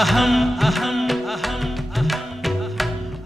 అహం అహం అహం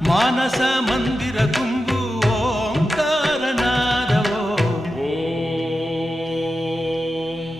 మానస మందిర కుంభు ఓంకారనాదవో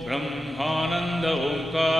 బ్రహ్మానంద ఓంకార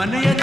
ಮನೆಯ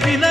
maybe devine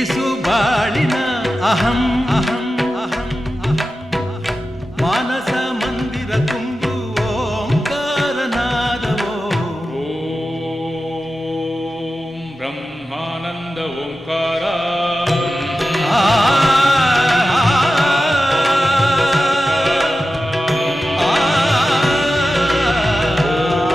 ಗಿರಿಗಿಸು ಬಾಳಿನ ಅಹಂ ಅಹಂ ಅಹಂ ಮಾನಸ ಮಂದಿರ ತುಂಬು ಓಂಕಾರನಾದವೋ ಓಂ ಬ್ರಹ್ಮಾನಂದ ಓಂಕಾರ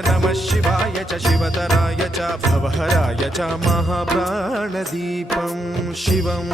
नमः शिवाय च शिवतराय च भवहराय च महाप्राणदीपं शिवं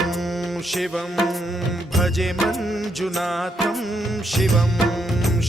शिवं भजे मञ्जुनाथं शिवं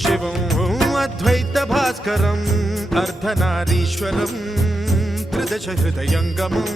शिवम् अद्वैतभास्करम् अर्धनारीश्वरं त्रिदश हृदयङ्गमं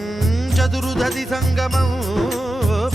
चतुर्दधि सङ्गमम्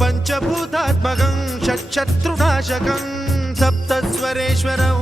पञ्चभूतात्मकं षट्शत्रुनाशकं सप्तस्वरेश्वरौ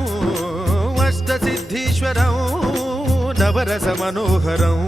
अष्टसिद्धीश्वरौ नवरसमनोहरं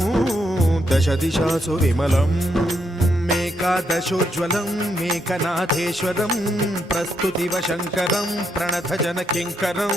दशदिशासु विमलम् मेकादशोज्ज्वलं, मेकनाथेश्वरं, प्रस्तुतिवशङ्करं प्रणतजनकिङ्करं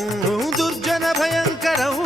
दुर्जनभयङ्करं,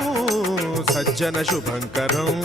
सज्जनशुभङ्करं,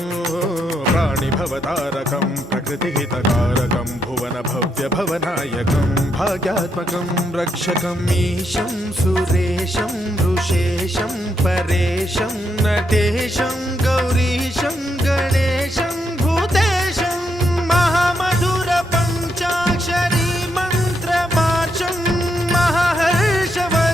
प्राणिभवतारकं, प्रकृतिहितकारकं, भुवनभव्यभवनायकं, भाग्यात्मकं रक्षकम् ईशं, सुरेशं, ऋषेशं, परेशं, नटेशं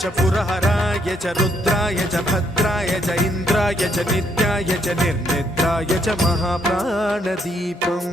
च पुरहराय च रुद्राय च भद्राय च इन्द्राय च नित्याय च निर्निद्राय च महाप्राणदीपं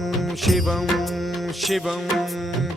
शिवं शिवं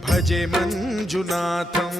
भजे मञ्जुनाथं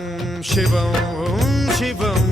शिवं शिवं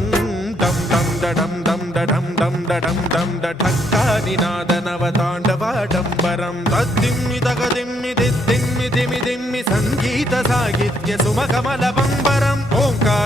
दं दं दडं दं दडं दं दडं दं डठक्कानिनादनवताण्डवाडम्बरं तद्दिम्मि तगदिम्मि दिद्दिम्मि दिमि दिम्मि सङ्गीतसाहित्य सुमकमलबम्बरम्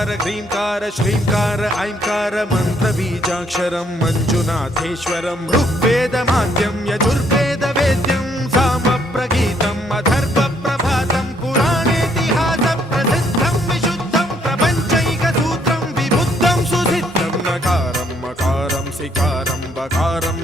ओङ्कार ह्रीङ्कार श्रीङ्कार ऐङ्कार मन्त्रबीजाक्षरं मञ्जुनाथेश्वरं ऋग्वेदमाद्यं, यजुर्वेदवेद्यं सामप्रगीतम् अथर्वप्रभातं पुराणेतिहासप्रसिद्धं विशुद्धं, प्रपञ्चैकसूत्रं, विबुद्धं, सुसिद्धं, नकारं, मकारं, सिकारं बकारं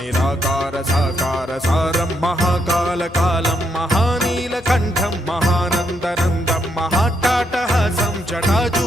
निराकार, साकार, सारं महाकालकालं ಜಡಾಜು